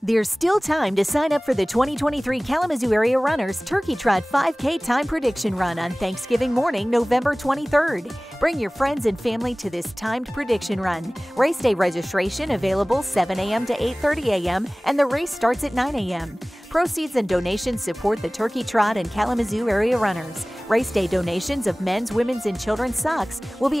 There's still time to sign up for the 2023 Kalamazoo Area Runners Turkey Trot 5K Time Prediction Run on Thanksgiving morning, November 23rd. Bring your friends and family to this timed prediction run. Race day registration available 7 a.m. to 8:30 a.m. and the race starts at 9 a.m. Proceeds and donations support the Turkey Trot and Kalamazoo Area Runners. Race day donations of men's, women's, and children's socks will be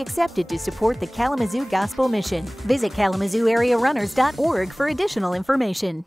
accepted to support the Kalamazoo Gospel Mission. Visit kalamazooarearunners.org for additional information.